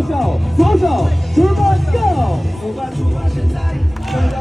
右手左手出发 go 出发出发现在。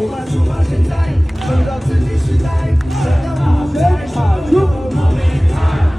出发，出发，现在，创造自己时代，想要跑得快，就跑得快，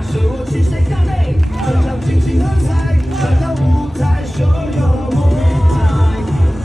是我去谁干杯，创造惊喜和彩，创造舞台，所有莫名态，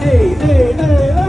哎哎哎哎，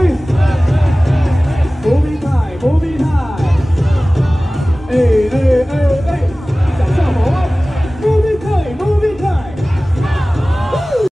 莫名态，莫名态。